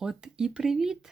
От і привіт!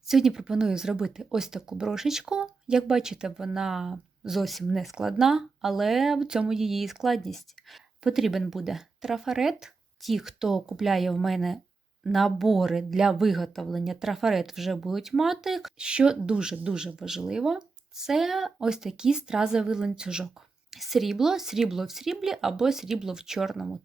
Сьогодні пропоную зробити ось таку брошечку. Як бачите, вона зовсім не складна, але в цьому її складність. Потрібен буде трафарет. Ті, хто купляє в мене набори для виготовлення трафарет, вже будуть мати. Що дуже-дуже важливо, це ось такий стразовий ланцюжок. Срібло, срібло в сріблі або срібло в чорному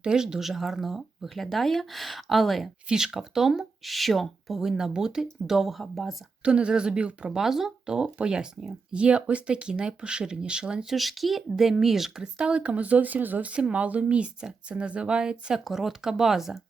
теж дуже гарно виглядає. Але фішка в тому, що повинна бути довга база. Хто не зрозумів про базу, то пояснюю. Є ось такі найпоширеніші ланцюжки, де між кристаликами зовсім зовсім мало місця. Це називається коротка база.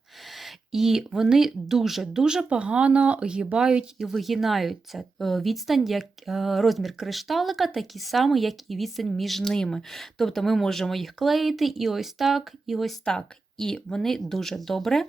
І вони дуже-дуже погано огибають і вигинаються. Е, Відстань, як е, розмір кришталика, такий самий, як і відстань між ними. Тобто ми можемо їх клеїти і ось так, і ось так. І вони дуже добре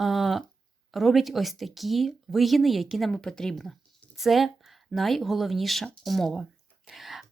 е, роблять ось такі вигини, які нам потрібно. Це найголовніша умова.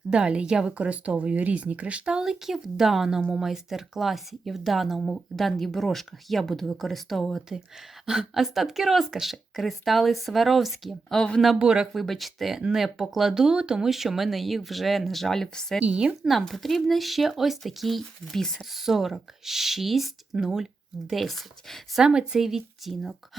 Далі я використовую різні кришталики. В даному майстер-класі і в даному, в даних брошках я буду використовувати остатки розкоші. Кристали Сваровські. В наборах, вибачте, не покладу, тому що в мене їх вже, на жаль, все. І нам потрібен ще ось такий бісер 46010. Саме цей відтінок.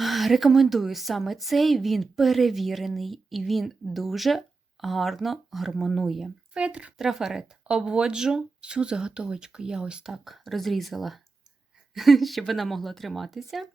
Рекомендую саме цей, він перевірений і він дуже гарно гармонує. Фетр, трафарет. Обводжу всю заготовочку я ось так розрізала, щоб вона могла триматися.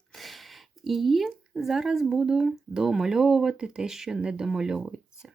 І зараз буду домальовувати те, що не домальовується.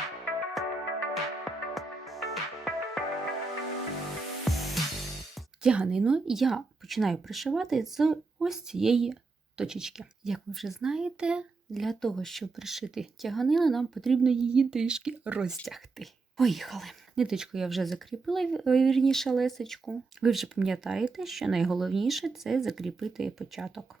Тяганину я починаю пришивати з ось цієї точечки. Як ви вже знаєте, для того, щоб пришити тяганину, нам потрібно її трішки розтягти. Поїхали. Ниточку я вже закріпила, вірніше лесечку. Ви вже пам'ятаєте, що найголовніше це закріпити початок.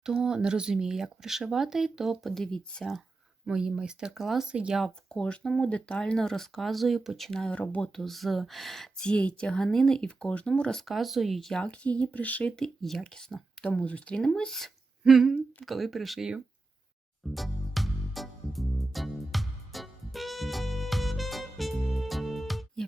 Хто не розуміє, як пришивати, то подивіться мої майстер-класи. Я в кожному детально розказую, починаю роботу з цієї тяганини і в кожному розказую, як її пришити якісно. Тому зустрінемось, коли пришию.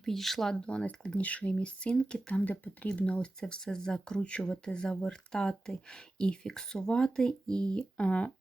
Підійшла до найскладнішої місцинки, там, де потрібно ось це все закручувати, завертати і фіксувати. І,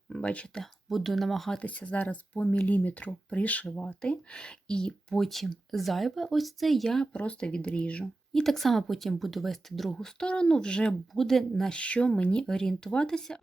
бачите, буду намагатися зараз по міліметру пришивати, і потім зайве ось це я просто відріжу. І так само потім буду вести другу сторону, вже буде на що мені орієнтуватися.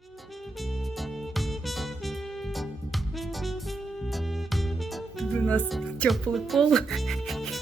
У нас теплий пол.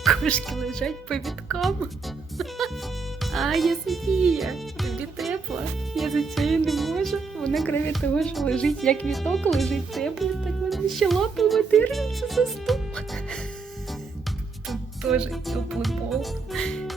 Кошки лежать по віткам. А, я Софія, тобі тепло. Я за цією не можу. Вона крім того, що лежить, як віток, лежить тепло, так вона ще лапами держиться за стул. Тут теж теплий пол.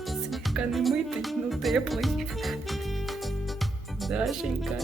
Слегка не митий, но теплий. Дашенька,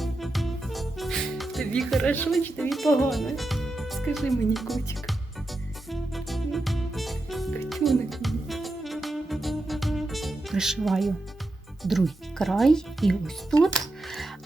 тобі хорошо чи тобі погано? Скажи мені, котик. Пришиваю другий край і ось тут.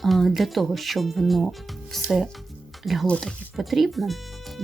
Для того, щоб воно все лягло так, як потрібно,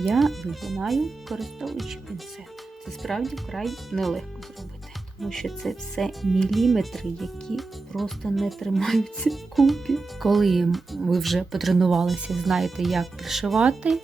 я вигинаю, користуючи пінцет. Це справді вкрай нелегко зробити, тому що це все міліметри, які просто не тримаються купі. Коли ви вже потренувалися, знаєте, як пришивати,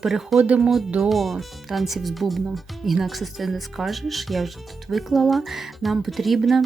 переходимо до танців з бубном. Інакше це не скажеш, я вже тут виклала. Нам потрібно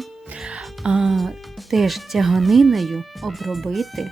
теж тяганиною обробити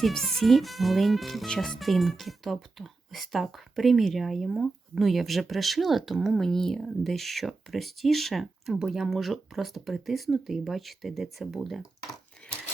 ці всі маленькі частинки. Тобто, ось так приміряємо. Одну я вже пришила, тому мені дещо простіше, бо я можу просто притиснути і бачити, де це буде.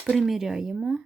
Приміряємо,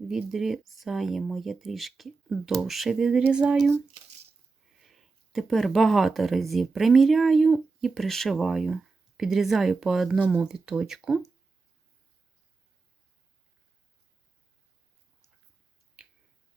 відрізаємо, я трішки довше відрізаю. Тепер багато разів приміряю і пришиваю. Підрізаю по одному віточку.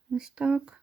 Ось так.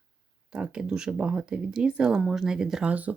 Так, я дуже багато відрізала, можна відразу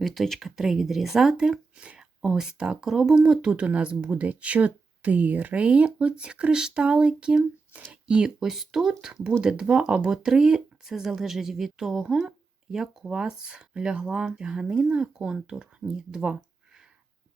віточка 3 відрізати. Ось так робимо. Тут у нас буде чотири оці кришталики. І ось тут буде два або три, це залежить від того, як у вас лягла тяганина, контур. Ні, два.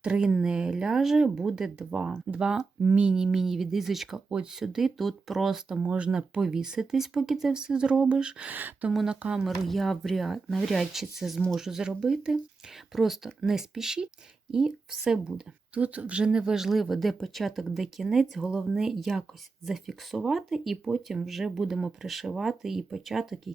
Три не ляже, буде два. Два міні-міні відрізочка от сюди. Тут просто можна повіситись, поки це все зробиш. Тому на камеру я вряд, навряд чи це зможу зробити. Просто не спішіть і все буде. Тут вже не важливо, де початок, де кінець, головне якось зафіксувати, і потім вже будемо пришивати і початок, і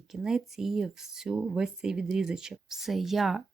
кінець, і всю, весь цей відрізочок. Все, я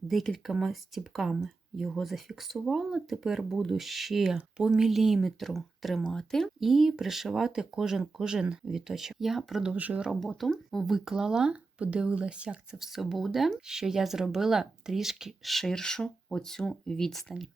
декількома стіпками його зафіксувала. Тепер буду ще по міліметру тримати і пришивати кожен кожен віточок. Я продовжую роботу, виклала, подивилась, як це все буде, що я зробила трішки ширшу оцю відстань.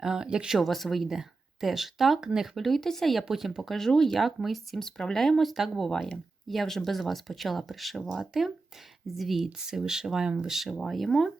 Е, Якщо у вас вийде теж так, не хвилюйтеся, я потім покажу, як ми з цим справляємось, так буває. Я вже без вас почала пришивати, звідси вишиваємо, вишиваємо,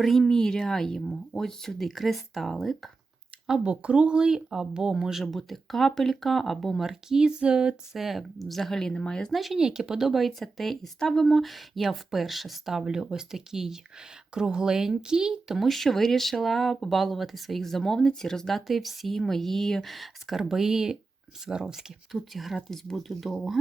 приміряємо ось сюди кристалик, або круглий, або може бути капелька, або маркіз. Це взагалі не має значення, яке подобається, те і ставимо. Я вперше ставлю ось такий кругленький, тому що вирішила побалувати своїх замовниць і роздати всі мої скарби Сваровські. Тут я гратись буду довго,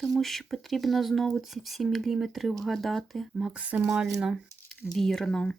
тому що потрібно знову ці всі міліметри вгадати максимально вірно.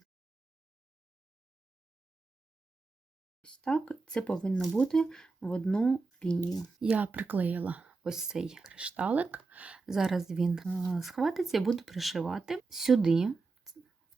Так, це повинно бути в одну лінію. Я приклеїла ось цей кришталик. Зараз він е, схватиться буду пришивати. Сюди,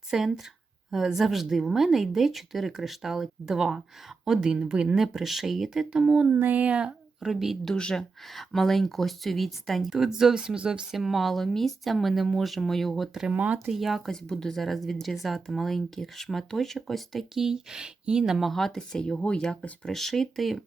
в центр, е, завжди в мене йде 4 кришталики. 2. Один ви не пришиєте, тому не робіть дуже маленьку ось цю відстань. Тут зовсім зовсім мало місця, ми не можемо його тримати якось. Буду зараз відрізати маленький шматочок ось такий, і намагатися його якось пришити.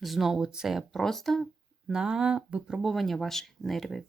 Знову це просто на випробування ваших нервів.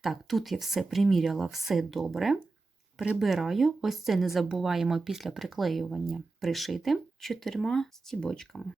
Так, тут я все приміряла, все добре. Прибираю, ось це не забуваємо після приклеювання пришити чотирма стібочками.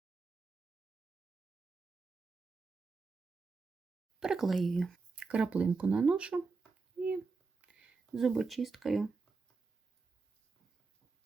Приклеюю краплинку наношу і зубочисткою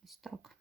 ось так.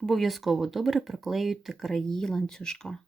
Обов'язково добре приклеюйте краї ланцюжка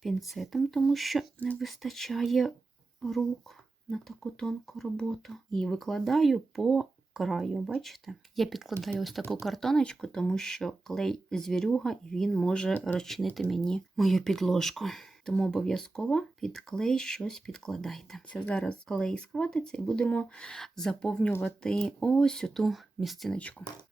пінцетом, тому що не вистачає рук на таку тонку роботу. І викладаю по краю, бачите? Я підкладаю ось таку картоночку, тому що клей звірюга і він може розчинити мені мою підложку. Тому обов'язково під клей щось підкладайте. Це зараз клей схватиться і будемо заповнювати ось ту місциночку.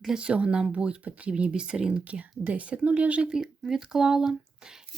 Для цього нам будуть потрібні бісеринки 10 нуль я вже відклала.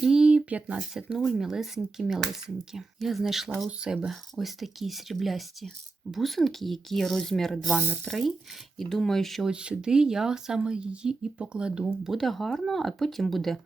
І 15 мілесенькі-мілесенькі. Я знайшла у себе ось такі сріблясті бусинки, які розмір 2 на 3 І думаю, що от сюди я саме її і покладу. Буде гарно, а потім буде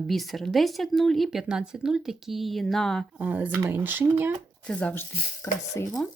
бісер 10 0 і 15 0 такі на зменшення. Це завжди красиво.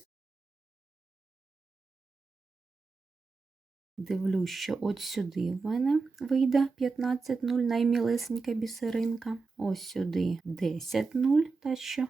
Дивлюсь, що от сюди в мене вийде 15 0 наймілесенька бісеринка. Ось сюди 10 0 та що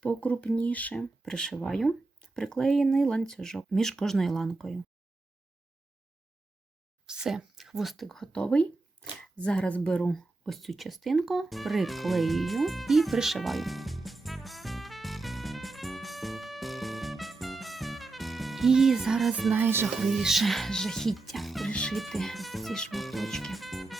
покрупніше. Пришиваю приклеєний ланцюжок між кожною ланкою. Все, хвостик готовий. Зараз беру ось цю частинку, приклеюю і пришиваю. І зараз найжахливіше жахіття пришити ці шматочки.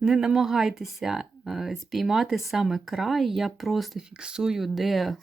Не намагайтеся е, спіймати саме край, я просто фіксую, де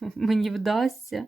мені вдасться.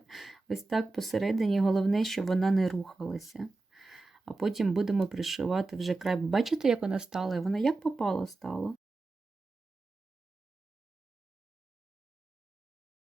Ось так посередині, головне, щоб вона не рухалася. А потім будемо пришивати вже край. Бачите, як вона стала? Вона як попала стала.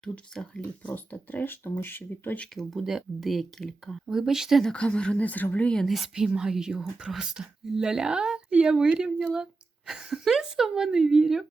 Тут взагалі просто треш, тому що віточків буде декілька. Вибачте, на камеру не зроблю, я не спіймаю його просто. Ля-ля, я вирівняла. Сама не вірю.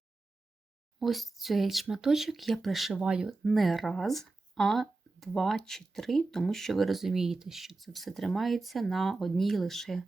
Ось цей шматочок я пришиваю не раз, а два чи три, тому що ви розумієте, що це все тримається на одній лише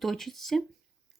точці,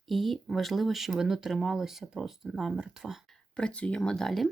і важливо, щоб воно трималося просто намертво. Працюємо далі.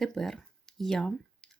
Тепер я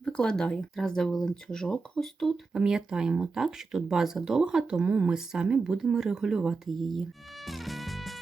викладаю разовий ланцюжок ось тут. Пам'ятаємо так, що тут база довга, тому ми самі будемо регулювати її.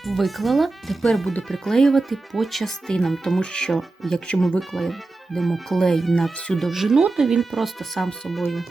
Виклала, тепер буду приклеювати по частинам, тому що якщо ми викладемо клей на всю довжину, то він просто сам собою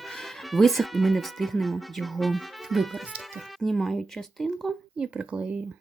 висох і ми не встигнемо його використати. Знімаю частинку і приклеюю.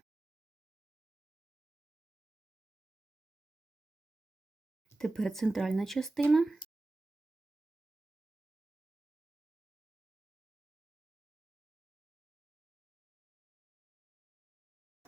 Тепер центральна частина.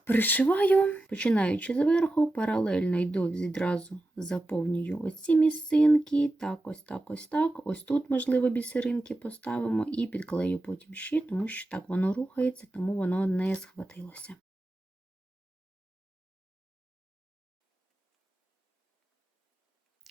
Пришиваю, починаючи зверху, паралельно йду відразу заповнюю оці місцинки, так, ось так, ось так. Ось тут, можливо, бісеринки поставимо і підклею потім ще, тому що так воно рухається, тому воно не схватилося.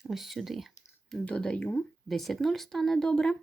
Ось сюди додаю. 10.0 стане добре.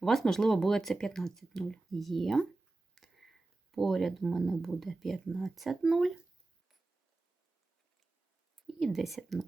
У вас, можливо, буде це 15.0. Є. Поряд у мене буде 15.0 і 10.0.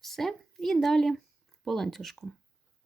Все. І далі по ланцюжку.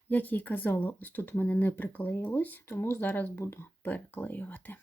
Як я й казала, ось тут в мене не приклеїлось, тому зараз буду переклеювати.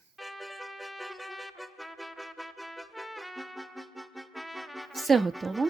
Все готово.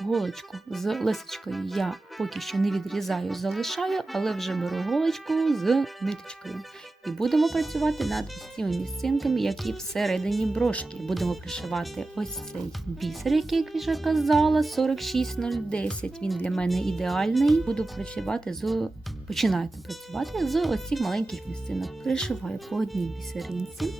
Голочку з лисичкою я поки що не відрізаю, залишаю, але вже беру голочку з ниточкою. І будемо працювати над ось цими місцинками, які всередині брошки. Будемо пришивати ось цей бісер, який я вже казала, 46010. Він для мене ідеальний. Буду працювати з. Починаєте працювати з ось цих маленьких місцинок. Пришиваю по одній бісеринці,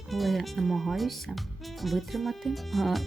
але намагаюся витримати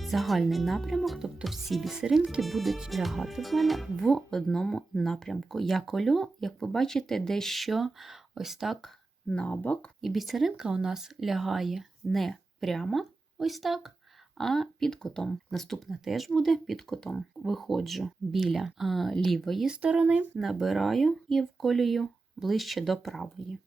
загальний напрямок, тобто всі бісеринки будуть лягати в мене в одному напрямку. Я колю, як ви бачите, дещо ось так набок. І бісеринка у нас лягає не прямо ось так, а під кутом. Наступна теж буде під кутом. Виходжу біля лівої сторони, набираю і вколюю ближче до правої.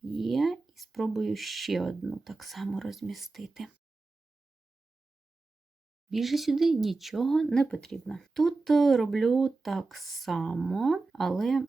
Є, і спробую ще одну так само розмістити. Більше сюди нічого не потрібно. Тут е, роблю так само, але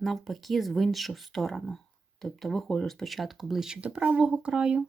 навпаки в іншу сторону. Тобто виходжу спочатку ближче до правого краю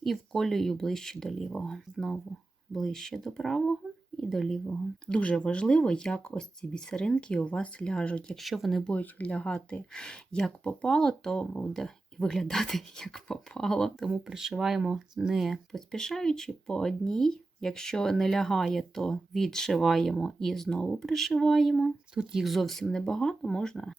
і вколюю ближче до лівого. Знову ближче до правого і до лівого. Дуже важливо, як ось ці бісеринки у вас ляжуть. Якщо вони будуть лягати як попало, то буде виглядати як попало. Тому пришиваємо не поспішаючи по одній. Якщо не лягає, то відшиваємо і знову пришиваємо. Тут їх зовсім небагато, можна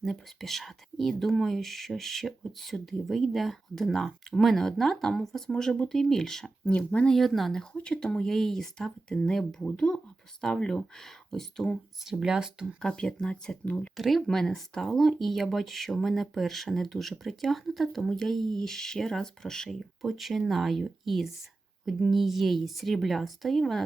не поспішати. І думаю, що ще от сюди вийде одна. У мене одна, там у вас може бути і більше. Ні, в мене і одна не хоче, тому я її ставити не буду, а поставлю ось ту сріблясту К1503 Три в мене стало, і я бачу, що в мене перша не дуже притягнута, тому я її ще раз прошию. Починаю із однієї сріблястої, вона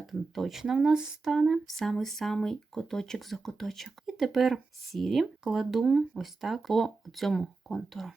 там точно в нас стане, самий-самий куточок за куточок. І тепер сірі кладу ось так по цьому контуру.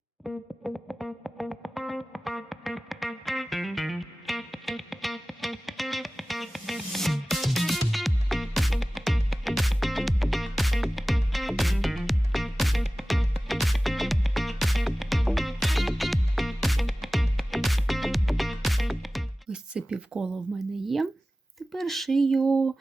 Півколо в мене є. Тепер шию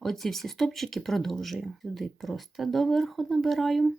оці всі стопчики продовжую. Сюди просто доверху набираю.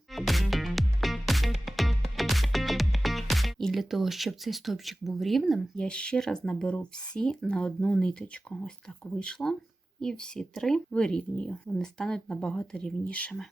І для того, щоб цей стовпчик був рівним, я ще раз наберу всі на одну ниточку. Ось так вийшло. І всі три вирівнюю. Вони стануть набагато рівнішими.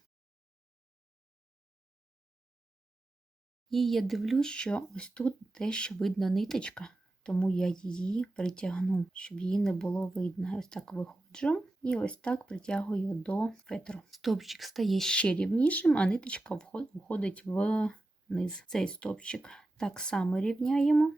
І я дивлюсь, що ось тут дещо видно ниточка тому я її притягну, щоб її не було видно. Ось так виходжу і ось так притягую до фетру. Стовпчик стає ще рівнішим, а ниточка входить вниз. Цей стовпчик так само рівняємо.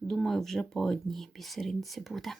Думаю, вже по одній бісеринці буде.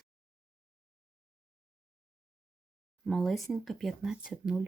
малесенька 15.0.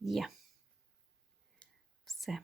Є. Все.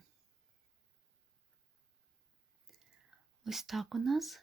Ось так у нас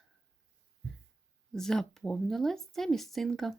заповнилась ця місцинка.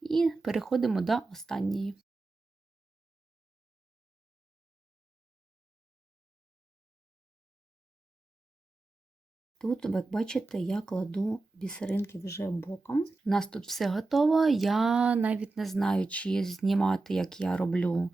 І переходимо до останньої. Тут, як бачите, я кладу бісеринки вже боком. У нас тут все готово. Я навіть не знаю, чи знімати, як я роблю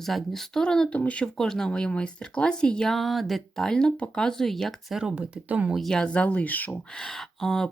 задню сторону, тому що в кожному моєму майстер-класі я детально показую, як це робити. Тому я залишу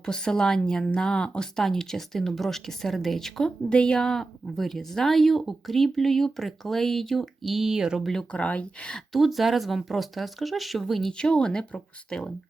посилання на останню частину брошки сердечко, де я вирізаю, укріплюю, приклеюю і роблю край. Тут зараз вам просто розкажу, щоб ви нічого не пропустили.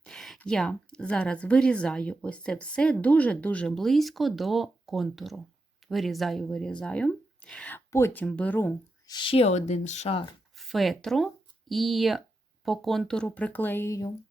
Я зараз вирізаю ось це все дуже-дуже близько до контуру. Вирізаю, вирізаю. Потім беру ще один шар фетру і по контуру приклеюю.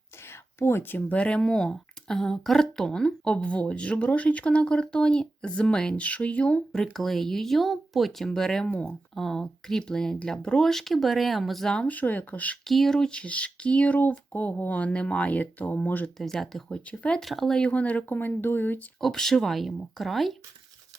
Потім беремо е, картон, обводжу брошечку на картоні, зменшую, приклеюю, потім беремо е, кріплення для брошки, беремо замшу, яку шкіру чи шкіру. В кого немає, то можете взяти хоч і фетр, але його не рекомендують. Обшиваємо край.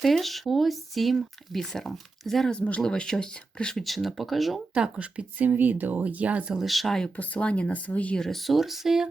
Теж ось цим бісером. Зараз, можливо, щось пришвидшено покажу. Також під цим відео я залишаю посилання на свої ресурси: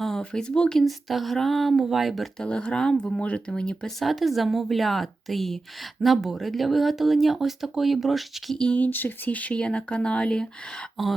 Facebook, Instagram, Viber, Telegram. Ви можете мені писати, замовляти набори для виготовлення ось такої брошечки і інших, всі, що є на каналі,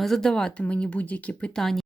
задавати мені будь-які питання.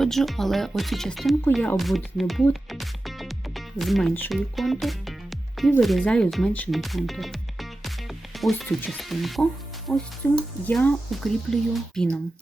Обводжу, але оцю частинку я обводити не буду, зменшую контур і вирізаю зменшений контур. Ось цю частинку, ось цю я укріплюю піном.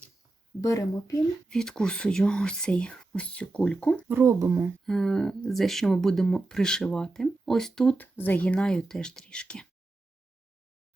Беремо пін, відкусую ось, цей, ось цю кульку, робимо, е, за що ми будемо пришивати. Ось тут загинаю теж трішки.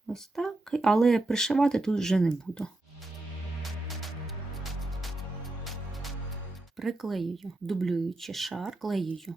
Ось так, але пришивати тут вже не буду. Приклеюю дублюючий шар, клеюю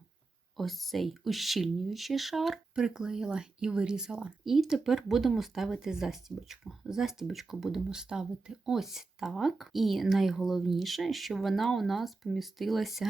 ось цей ущільнюючий шар, приклеїла і вирізала. І тепер будемо ставити застібочку. Застібочку будемо ставити ось так. І найголовніше, щоб вона у нас помістилася.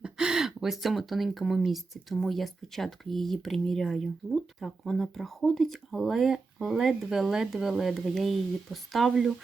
В ось цьому тоненькому місці, тому я спочатку її приміряю тут. Так, вона проходить, але ледве-ледве-ледве я її поставлю,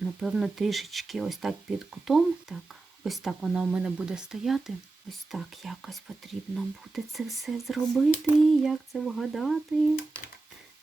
напевно, трішечки ось так під кутом. Так, Ось так вона у мене буде стояти. Ось так якось потрібно буде це все зробити. Як це вгадати?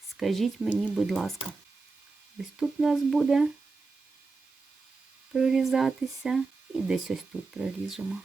Скажіть мені, будь ласка, ось тут у нас буде прорізатися. І десь ось тут проріжемо.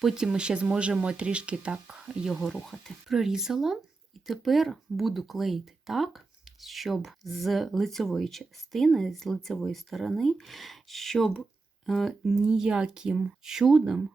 Потім ми ще зможемо трішки так його рухати. Прорізала, і тепер буду клеїти так, щоб з лицевої частини, з лицевої сторони, щоб е, ніяким чудом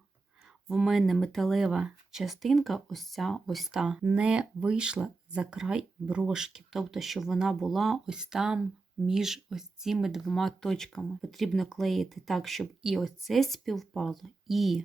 в мене металева частинка, ось ця ось та, не вийшла за край брошки. Тобто, щоб вона була ось там. Між ось цими двома точками. Потрібно клеїти так, щоб і ось це співпало, і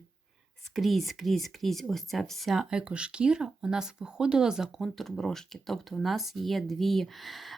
скрізь, скрізь, скрізь ось ця вся екошкіра у нас виходила за контур брошки. Тобто у нас є дві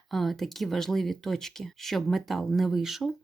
а, такі важливі точки, щоб метал не вийшов,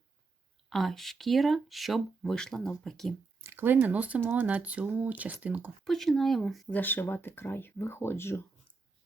а шкіра, щоб вийшла навпаки. Клей наносимо на цю частинку. Починаємо зашивати край. Виходжу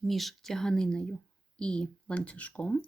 між тяганиною і ланцюжком.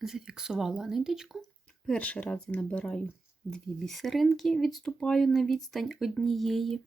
Зафіксувала ниточку. Перший раз я набираю дві бісеринки, відступаю на відстань однієї.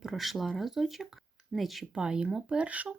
Пройшла разочок, не чіпаємо першу,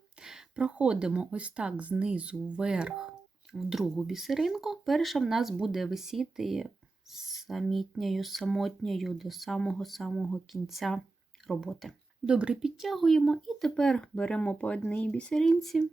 проходимо ось так знизу вверх в другу бісеринку. Перша в нас буде висіти самітньою, самотньою до самого-самого кінця роботи. Добре підтягуємо і тепер беремо по одній бісеринці,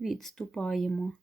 відступаємо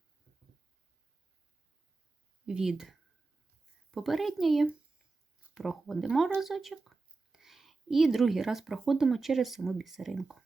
від попередньої проходимо разочок. І другий раз проходимо через саму бісеринку.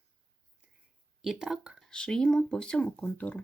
І так шиємо по всьому контуру.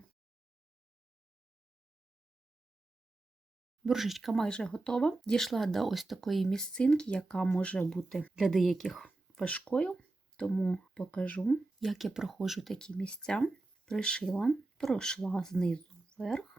Буржечка майже готова. Дійшла до ось такої місцинки, яка може бути для деяких важкою, тому покажу, як я проходжу такі місця. Пришила, пройшла знизу вверх,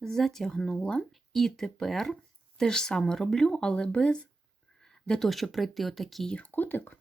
затягнула. І тепер те ж саме роблю, але без для того, щоб пройти отакий кутик,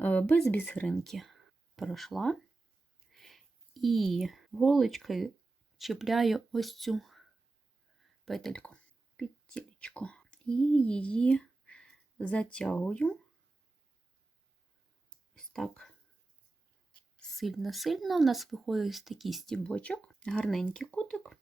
е, без бісеринки. Пройшла і голочкою чіпляю ось цю петельку, підтілечку, і її затягую ось так сильно-сильно. У нас виходить ось такий стібочок, гарненький кутик,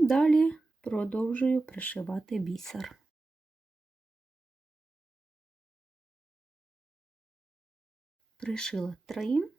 і далі продовжую пришивати бісер. Пришила три.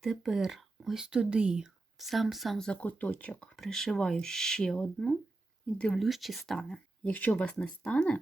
Тепер ось туди, в сам-сам закуточок, пришиваю ще одну і дивлюсь, чи стане. Якщо у вас не стане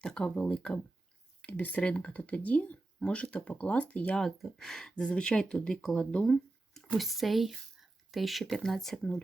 така велика бісеринка, то тоді можете покласти. Я зазвичай туди кладу ось цей Т-15.0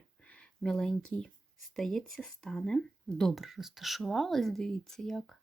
міленький. Стається, стане. Добре розташувалась, дивіться, як.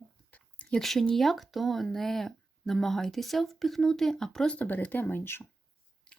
От. Якщо ніяк, то не намагайтеся впіхнути, а просто берете меншу.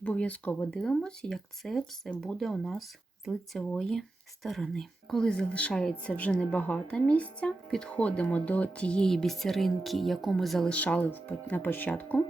Обов'язково дивимося, як це все буде у нас з лицевої сторони. Коли залишається вже небагато місця, підходимо до тієї бісеринки, яку ми залишали на початку.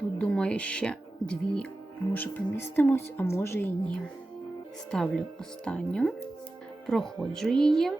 Тут, думаю, ще дві, може, помістимось, а може і ні. Ставлю останню, проходжу її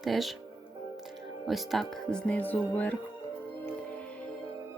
теж ось так знизу вверх.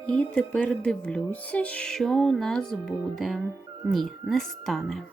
І тепер дивлюся, що у нас буде. Ні, не стане.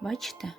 Бачите?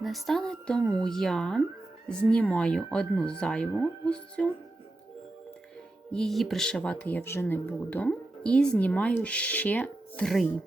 Не стане, тому я знімаю одну зайву ось цю, її пришивати я вже не буду. І знімаю ще три.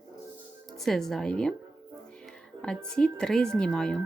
Це зайві, а ці три знімаю.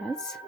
Раз,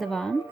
два.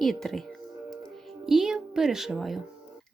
і 3. І перешиваю.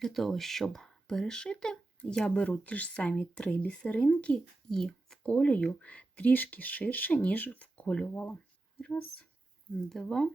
Для того, щоб перешити, я беру ті ж самі три бісеринки і вколюю трішки ширше, ніж вколювала. Раз, два.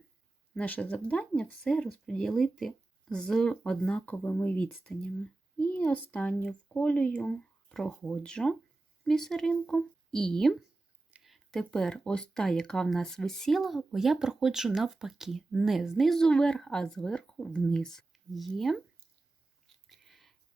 Наше завдання все розподілити з однаковими відстанями. І останню вколюю, проходжу бісеринку і Тепер ось та, яка в нас висіла, я проходжу навпаки, не знизу вверх, а зверху вниз. Є,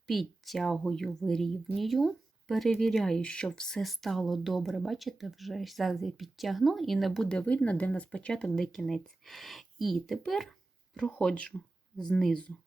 підтягую, вирівнюю, перевіряю, щоб все стало добре. Бачите, вже зараз я підтягну і не буде видно, де в нас початок, де кінець. І тепер проходжу знизу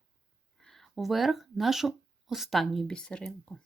вверх нашу останню бісеринку.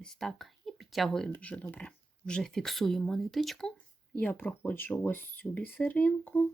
Ось так. І підтягую дуже добре вже фіксуємо ниточку. Я проходжу ось цю бісеринку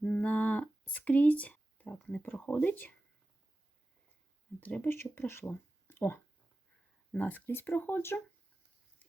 наскрізь. Так, не проходить. Треба, щоб пройшло. О, наскрізь проходжу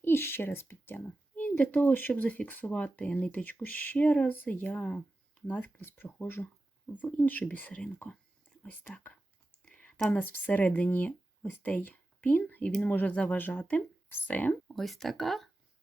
і ще раз підтягну. І для того, щоб зафіксувати ниточку ще раз, я наскрізь проходжу в іншу бісеринку. Ось так. Там у нас всередині ось цей пін, і він може заважати. Все, ось така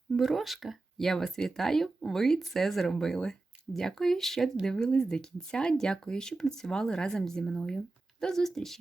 Брошка, я вас вітаю, ви це зробили. Дякую, що дивились до кінця. Дякую, що працювали разом зі мною. До зустрічі!